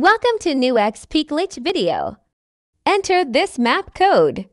Welcome to new XP Glitch video. Enter this map code.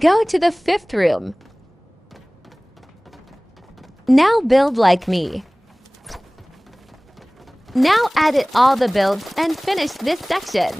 Go to the fifth room. Now build like me. Now edit all the builds and finish this section.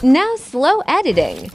Now slow editing.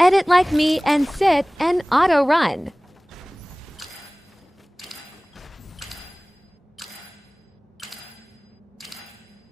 Edit like me and sit and auto run.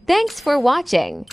Thanks for watching.